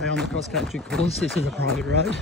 On the cross country course, this is a private road.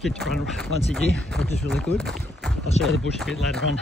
Get to run once a year, which is really good. I'll show you the bush a bit later on.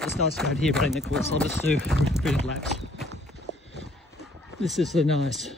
It's nice road here running the course. I'll just do a bit of laps. This is the nice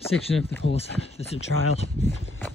section of the course. There's a trail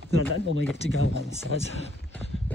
that I don't normally get to go on, so it's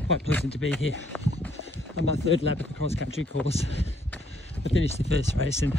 quite pleasant to be here. On my third lap of the cross country course, I finished the first race and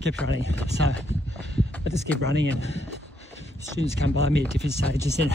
kept running. So I just keep running and students come by me at different stages and,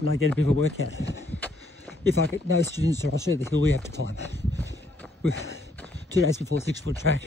and I get a bit of a workout. If I get no students, I'll show you the hill we have to climb. We're two days before six foot track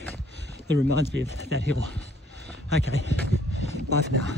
that reminds me of that hill. Okay, bye for now.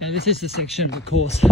Now this is the section of the course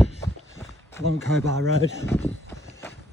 along Cobah Road.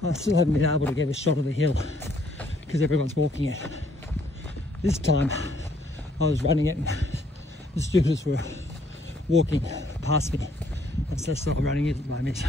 I still haven't been able to get a shot of the hill because everyone's walking it. This time I was running it and the students were walking past me. And so still running it at the moment.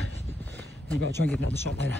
I've got to try and get another shot later.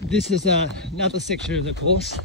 This is uh, another section of the course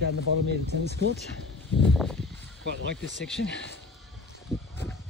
down the bottom of the tennis court. Quite like this section.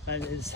And there's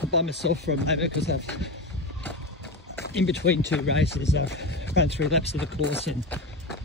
I'm by myself for a moment because I've in between two races I've run three laps of the course and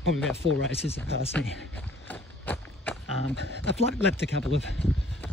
probably about four races have passed me. Um, I've lapped a couple of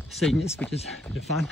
seniors which is a bit of fun.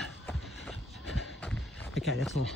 Okay, that's all.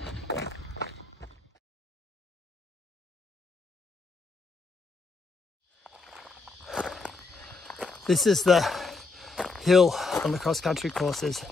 This is the hill on the cross country courses.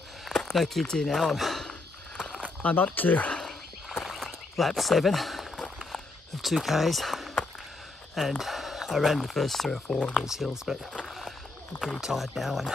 No kids here now. I'm, I'm up to lap seven of 2Ks and I ran the first three or four of these hills but I'm pretty tired now. And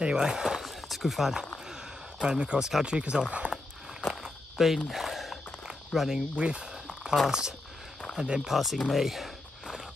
anyway it's good fun running the cross country because I've been running with, past and then passing me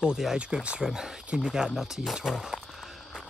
all the age groups from kindergarten up to year 12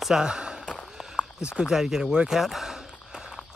so it's a good day to get a workout.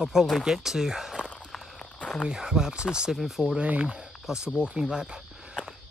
I'll probably get to probably up to 7.14 plus the walking lap,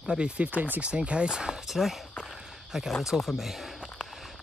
maybe 15, 16 Ks today. Okay, that's all from me.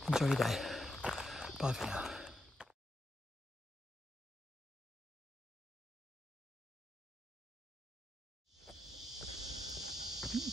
Enjoy your day. Bye for now.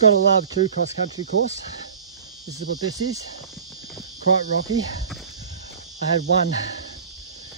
Got a love two cross country course. This is what this is. Quite rocky. I had one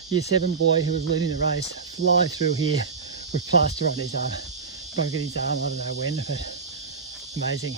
year seven boy who was leading the race fly through here with plaster on his arm. Broken his arm, I don't know when, but amazing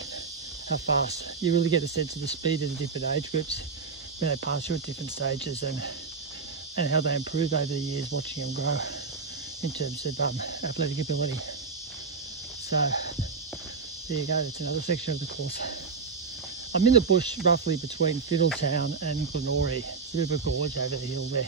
how fast. You really get a sense of the speed of the different age groups when they pass through at different stages and and how they improve over the years watching them grow in terms of um, athletic ability. So there you go, that's another section of the course. I'm in the bush roughly between Fiddletown and Glenorie. It's a bit of a gorge over the hill there,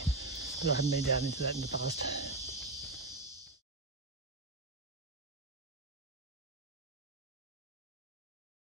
but I haven't been down into that in the past.